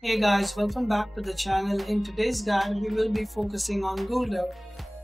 Hey guys, welcome back to the channel. In today's guide, we will be focusing on Goolder.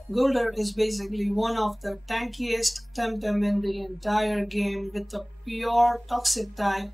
Goolder is basically one of the tankiest Temtem in the entire game with a pure toxic type.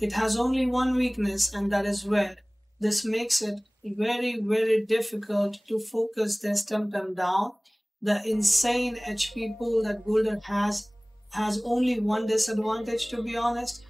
It has only one weakness and that is wind. This makes it very very difficult to focus this Temtem down. The insane HP pool that Goolder has has only one disadvantage to be honest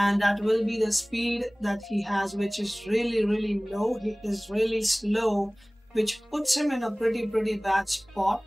and that will be the speed that he has which is really really low. He is really slow which puts him in a pretty pretty bad spot.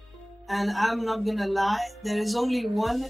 And i'm not gonna lie there is only one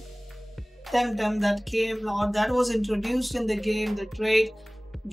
temtem that came or that was introduced in the game the trade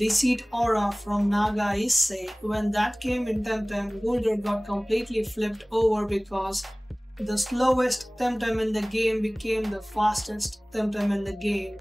deceit aura from naga issei. When that came in temtem Goolder got completely flipped over because the slowest temtem in the game became the fastest temtem in the game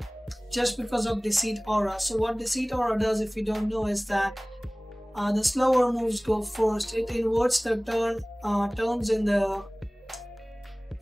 just because of deceit aura. So what deceit aura does if you don't know is that uh, the slower moves go first. It inverts the turn uh, turns in the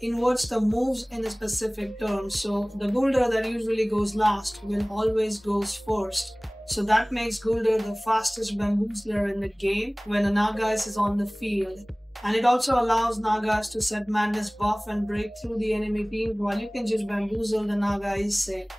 inverts the moves in a specific turn. So the Goolder that usually goes last will always goes first. So that makes Goolder the fastest bamboozler in the game when a Nagas is on the field. And it also allows Nagas to set madness buff and break through the enemy team while you can just bamboozle the Nagaise.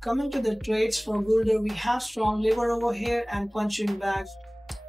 Coming to the traits for Goolder, we have strong liver over here and punching bag.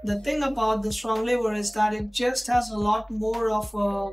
The thing about the strong liver is that it just has a lot more of a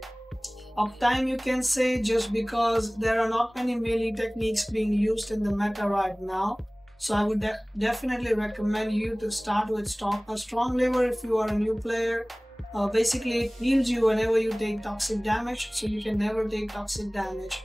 uptime you can say just because there are not many melee techniques being used in the meta right now. So I would de definitely recommend you to start with a strong liver if you are a new player. Uh, basically it heals you whenever you take toxic damage so you can never take toxic damage.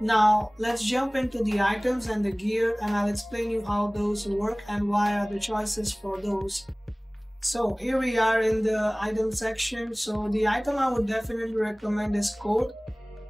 Now let's jump into the items and the gear and I'll explain you how those work and why are the choices for those. So here we are in the item section. So the item I would definitely recommend is coat.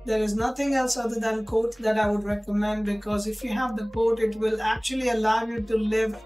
There is nothing else other than coat that I would recommend because if you have the coat it will actually allow you to live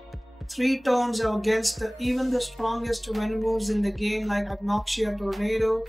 three turns against even the strongest wind moves in the game like Agnoxia Tornado.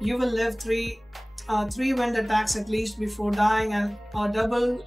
You will live three uh, three wind attacks at least before dying and a double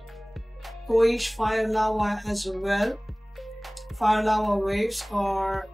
Koish fire lava as well. Fire lava waves or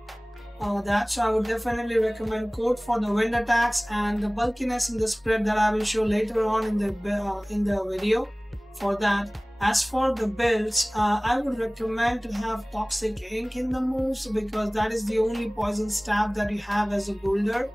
uh, that so I would definitely recommend Coat for the wind attacks and the bulkiness in the spread that I will show later on in the uh, in the video. For that as for the builds uh, I would recommend to have toxic ink in the moves because that is the only poison staff that you have as a Goolder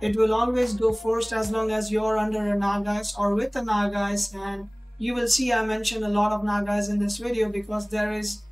it will always go first as long as you're under a Nagas or with a Nagas and you will see I mentioned a lot of Nagas in this video because there is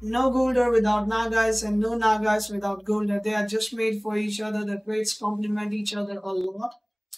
no Goolder without Nagas and no Nagas without Guldur. They are just made for each other. The traits complement each other a lot.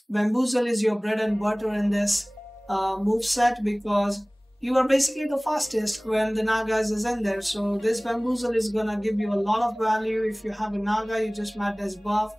Bamboozle is your bread and butter in this uh, move set because you are basically the fastest when the Nagas is in there. So this Bamboozle is gonna give you a lot of value. If you have a Naga, you just mad this buff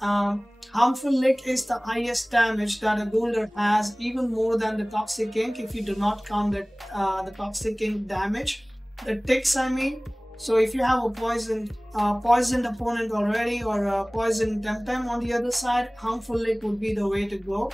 um, harmful lick is the highest damage that a Goolder has, even more than the toxic ink if you do not count the, uh, the toxic ink damage. The ticks, I mean. So if you have a poisoned, uh, poisoned opponent already or a poisoned Temtem on the other side, harmful lick would be the way to go.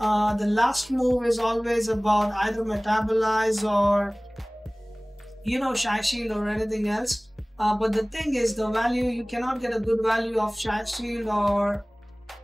Uh, the last move is always about either metabolize or you know shy shield or anything else uh, but the thing is, the value you cannot get a good value of charge shield or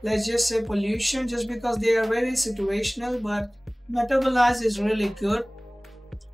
let's just say pollution just because they are very situational. But metabolize is really good.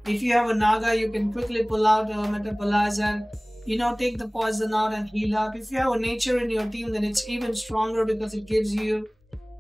If you have a Naga, you can quickly pull out a metabolize and you know take the poison out and heal up. If you have a nature in your team, then it's even stronger because it gives you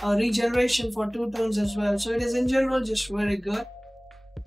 a regeneration for two turns as well. So it is in general just very good.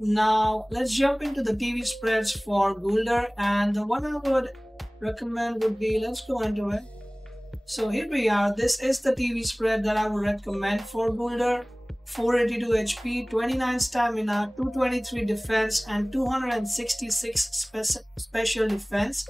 Now let's jump into the TV spreads for Goolder and the one I would recommend would be let's go into it. So here we are. This is the TV spread that I would recommend for Goolder. 482 HP, 29 stamina, 223 defense, and 266 spe special defense.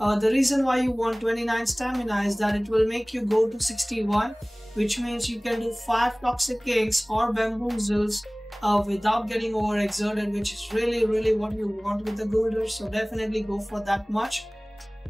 Uh, the reason why you want 29 stamina is that it will make you go to 61, which means you can do 5 toxic kicks or bamboozles uh, without getting overexerted, which is really, really what you want with the Goolder. So definitely go for that much.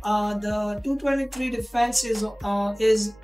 Uh, the 223 defense is uh, is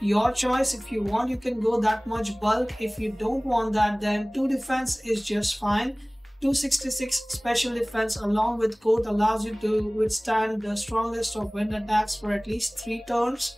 your choice. If you want, you can go that much bulk. If you don't want that, then two defense is just fine. 266 special defense along with coat allows you to withstand the strongest of wind attacks for at least three turns.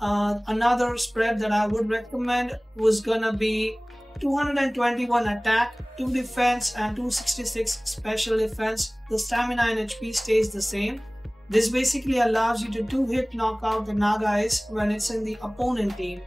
Uh, another spread that I would recommend was gonna be 221 attack, 2 defense and 266 special defense. The stamina and HP stays the same. This basically allows you to 2 hit knock out the Nagaise when it's in the opponent team.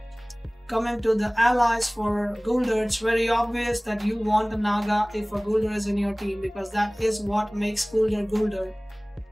Coming to the allies for Goolder, it's very obvious that you want a Naga if a Goolder is in your team because that is what makes Goolder Goolder.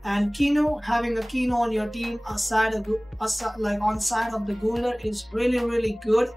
And Kinu, having a Kinu on your team aside, of, aside like on side of the Goolder is really really good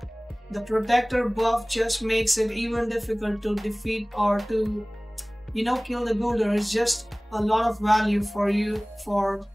the protector buff just makes it even difficult to defeat or to you know kill the Goolder. It's just a lot of value for you for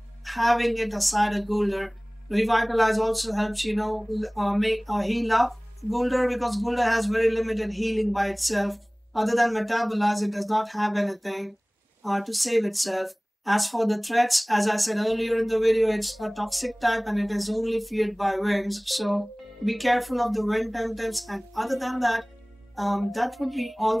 having it aside a Goolder. Revitalize also helps you know uh, make uh, heal up Goolder because Goolder has very limited healing by itself. Other than metabolize it does not have anything uh, to save itself. As for the threats as I said earlier in the video it's a toxic type and it is only feared by wings. So be careful of the wind tempests and other than that um, that would be all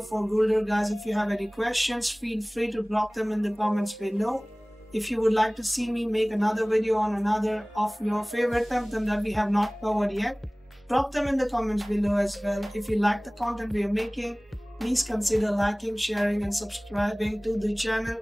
for Goolder guys. If you have any questions feel free to drop them in the comments below. If you would like to see me make another video on another of your favorite Temtem that we have not covered yet drop them in the comments below as well. If you like the content we are making please consider liking sharing and subscribing to the channel.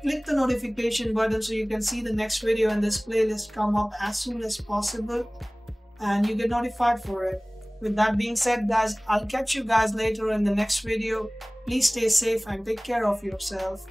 Click the notification button so you can see the next video in this playlist come up as soon as possible and you get notified for it. With that being said guys, I'll catch you guys later in the next video. Please stay safe and take care of yourself.